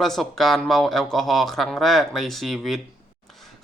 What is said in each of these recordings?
ประสบการณ์เมาแอลกอฮอล์ครั้งแรกในชีวิต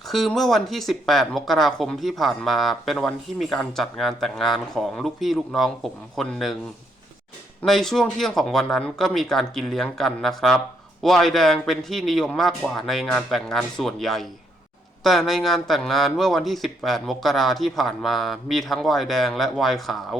คือเมื่อวันที่ 18 มกราคมที่ผ่านมาเป็นวันที่มีการจัดงานแต่งงานของลูกพี่ลูกน้องผมคนหนึ่ง ในช่วงเที่ยงของวันนั้นก็มีการกินเลี้ยงกันนะครับไวน์แดงเป็นที่นิยมมากกว่าในงานแต่งงานส่วนใหญ่ แต่ในงานแต่งงานเมื่อวันที่ 18 มกราที่ผ่านมา มีทั้งไวน์แดงและไวน์ขาว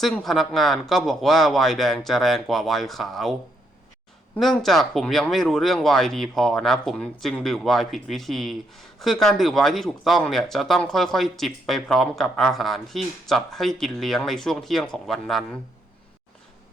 ซึ่งพนักงานก็บอกว่าไวน์แดงจะแรงกว่าไวน์ขาว เนื่องจากผมยังไม่รู้เรื่องไวน์ดีพอนะ ผมจึงดื่มไวน์ผิดวิธี คือการดื่มไวน์ที่ถูกต้องเนี่ยจะต้องค่อยๆจิบไปพร้อมกับอาหารที่จัดให้กินเลี้ยงในช่วงเที่ยงของวันนั้น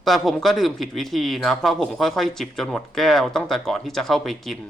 แต่ผมก็ดื่มผิดวิธีนะ เพราะผมค่อยๆ จิบจนหมดแก้ว ตั้งแต่ก่อนที่จะเข้าไปกิน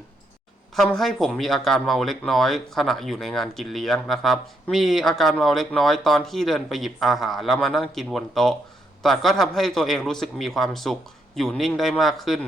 ทำให้ผมมีอาการเมาเล็กน้อย ขณะอยู่ในงานกินเลี้ยงนะครับ มีอาการเมาเล็กน้อยตอนที่เดินไปหยิบอาหารแล้วมานั่งกินบนโต๊ะ แต่ก็ทำให้ตัวเองรู้สึกมีความสุขอยู่นิ่งได้มากขึ้น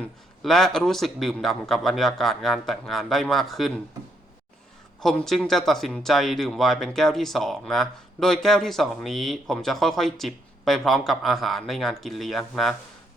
และรู้สึกดื่มด่ำกับบรรยากาศงานแต่งงานได้มากขึ้น ผมจึงจะตัดสินใจดื่มไวน์เป็นแก้วที่สองนะ โดยแก้วที่สองนี้ผมจะค่อยๆจิบไปพร้อมกับอาหารในงานกินเลี้ยงนะ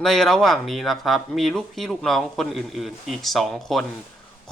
ในระหว่างนี้นะครับมีลูกพี่ลูกน้องคนอื่นๆ อีกสองคน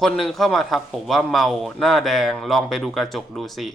คนหนึ่งเข้ามาทักผมว่าเมาหน้าแดงลองไปดูกระจกดูสิ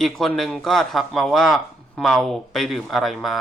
อีกคนหนึ่งก็ทักมาว่าเมาไปดื่มอะไรมา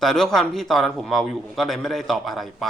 แต่ด้วยความที่ตอนนั้นผมเมาอยู่ผมก็เลยไม่ได้ตอบอะไรไป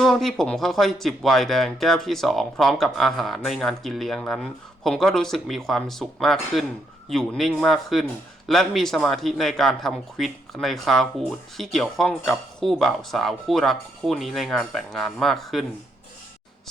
ช่วงที่ผมค่อยๆ จิบไวน์แดงแก้วที่2พร้อมกับอาหารในงานกินเลี้ยงนั้น ผมก็รู้สึกมีความสุขมากขึ้น อยู่นิ่งมากขึ้น และมีสมาธิในการทำควิดในคาฮูดที่เกี่ยวข้องกับคู่บ่าวสาวคู่รักคู่นี้ในงานแต่งงานมากขึ้น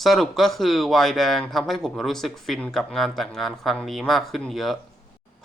สรุปก็คือไวน์แดงทำให้ผมรู้สึกฟินกับงานแต่งงานครั้งนี้มากขึ้นเยอะ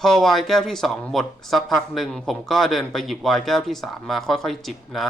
พอไวน์แก้วที่ 2 หมด สักพักหนึ่งผมก็เดินไปหยิบไวน์แก้วที่ 3 มาค่อยๆ จิบนะ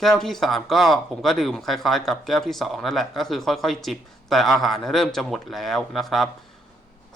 แก้วที่ 3 ก็ผมก็ดื่มคล้าย ๆ กับแก้วที่ 2 นั่นแหละ ก็คือค่อยๆจิบ แต่อาหารเริ่มจะหมดแล้วนะครับ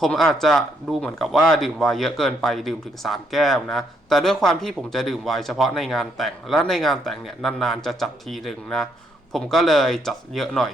ผมอาจจะดูเหมือนกับว่าดื่มไวน์เยอะเกินไปดื่มถึง 3 แก้วนะ แต่ด้วยความที่ผมจะดื่มไวน์เฉพาะในงานแต่ง และในงานแต่งเนี่ยนานๆจะจัดทีหนึ่งนะ ผมก็เลยจัดเยอะหน่อย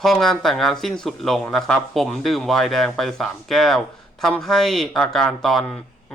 พองานแต่งงานสิ้นสุดลงนะครับ ผมดื่มไวน์แดงไป 3 แก้วทำให้อาการตอน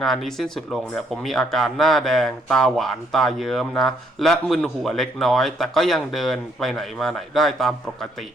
งานนี้สิ้นสุดลงเนี่ยผมมีอาการหน้าแดง ตาหวานตาเยิ้มนะ และมึนหัวเล็กน้อย แต่ก็ยังเดินไปไหนมาไหนได้ตามปกติ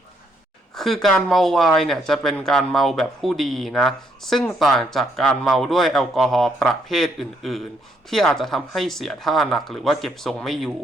คือการเมาวายเนี่ยจะเป็นการเมาแบบผู้ดีนะ ซึ่งต่างจากการเมาด้วยแอลกอฮอล์ประเภทอื่น ๆ ที่อาจจะทำให้เสียท่าหนักหรือว่าเก็บทรงไม่อยู่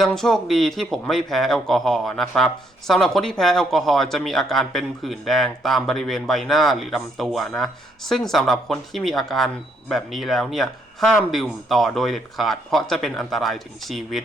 ยังโชคดีที่ผมไม่แพ้แอลกอฮอล์นะครับสำหรับคนที่แพ้แอลกอฮอล์จะมีอาการเป็นผื่นแดงตามบริเวณใบหน้าหรือลำตัวนะ ซึ่งสำหรับคนที่มีอาการแบบนี้แล้วเนี่ยห้ามดื่มต่อโดยเด็ดขาด เพราะจะเป็นอันตรายถึงชีวิต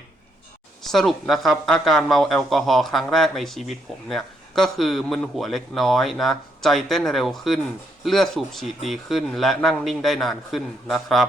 สรุปนะครับ อาการเมาแอลกอฮอล์ครั้งแรกในชีวิตผมเนี่ยก็คือมึนหัวเล็กน้อยนะ ใจเต้นเร็วขึ้น เลือดสูบฉีดดีขึ้น และนั่งนิ่งได้นานขึ้นนะครับ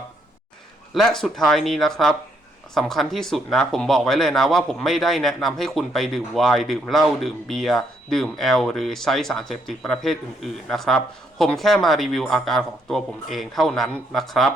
และสุดท้ายนี้นะครับ สำคัญที่สุดนะ ผมบอกไว้เลยนะว่าผมไม่ได้แนะนำให้คุณไปดื่มไวน์ดื่มเหล้าดื่มเบียร์ดื่มแอลหรือใช้สารเสพติดประเภทอื่นๆนะครับ ผมแค่มารีวิวอาการของตัวผมเองเท่านั้นนะครับ